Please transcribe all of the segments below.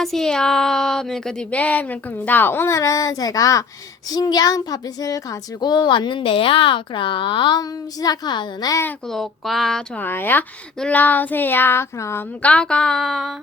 안녕하세요. 밀크TV의 밀크입니다. 오늘은 제가 신기한 팝잇을 가지고 왔는데요. 그럼 시작하기 전에 구독과 좋아요 눌러주세요. 그럼 까까.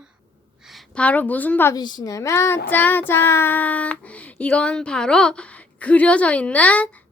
바로 무슨 팝잇이냐면 짜잔. 이건 바로 그려져 있는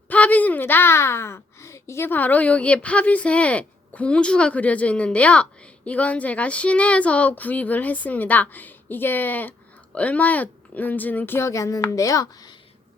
팝잇입니다. 이게 바로 여기에 팝잇에 공주가 그려져 있는데요. 이건 제가 시내에서 구입을 했습니다. 이게 얼마였는지는 기억이 안 나는데요.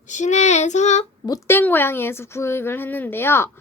시내에서 못된 고양이에서 구입을 했는데요.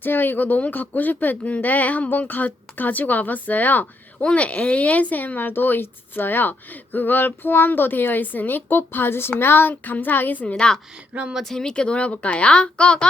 제가 이거 너무 갖고 싶어 했는데 한번 가, 가지고 와봤어요. 오늘 ASMR도 있어요. 그걸 포함도 되어 있으니 꼭 봐주시면 감사하겠습니다. 그럼 한번 재밌게 놀아볼까요? 고고!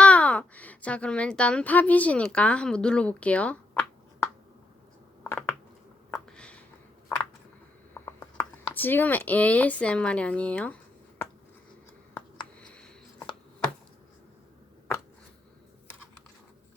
자, 그러면 일단 팝잇이니까 한번 눌러볼게요. 지금은 ASMR이 아니에요.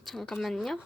잠깐만요.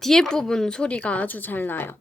뒤에 부분 소리가 아주 잘 나요.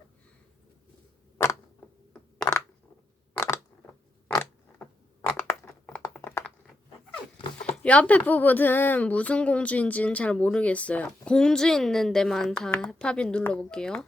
이 앞에 부분은 무슨 공주인지는 잘 모르겠어요. 공주 있는 데만 다 팝잇 눌러볼게요.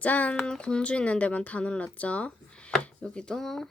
짠! 공주 있는 데만 다 눌렀죠. 여기도.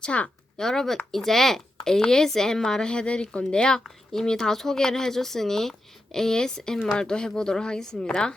자, 여러분, 이제 ASMR을 해드릴 건데요. 이미 다 소개를 해줬으니 ASMR도 해보도록 하겠습니다.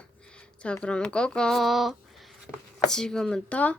자, 그러면 꺼고. 지금부터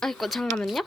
아이고 잠깐만요.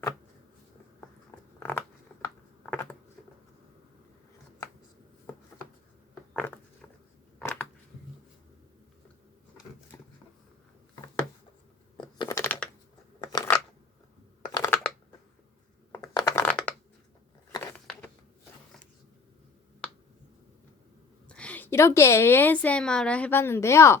이렇게 ASMR을 해봤는데요.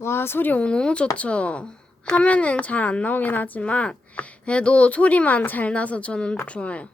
와, 소리 너무 좋죠? 화면은 잘 안 나오긴 하지만, 그래도 소리만 잘 나서 저는 좋아요.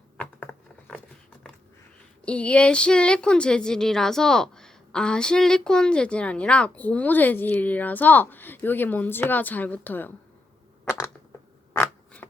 이게 실리콘 재질이라서, 아, 실리콘 재질 아니라 고무 재질이라서, 여기 먼지가 잘 붙어요.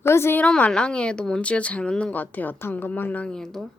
그래서 이런 말랑이에도 먼지가 잘 묻는 것 같아요. 당근 말랑이에도.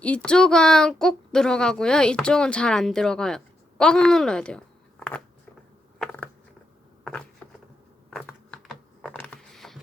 이쪽은 꼭 들어가고요. 이쪽은 잘 안 들어가요. 꽉 눌러야 돼요.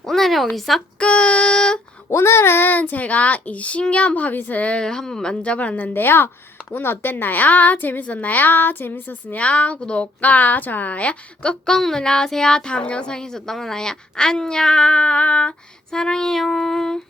오늘은 여기서 끝! 오늘은 제가 이 신기한 팝잇을 한번 만져봤는데요. 오늘 어땠나요? 재밌었나요? 재밌었으면 구독과 좋아요 꾹꾹 눌러주세요. 다음 영상에서 또 만나요. 안녕! 사랑해요.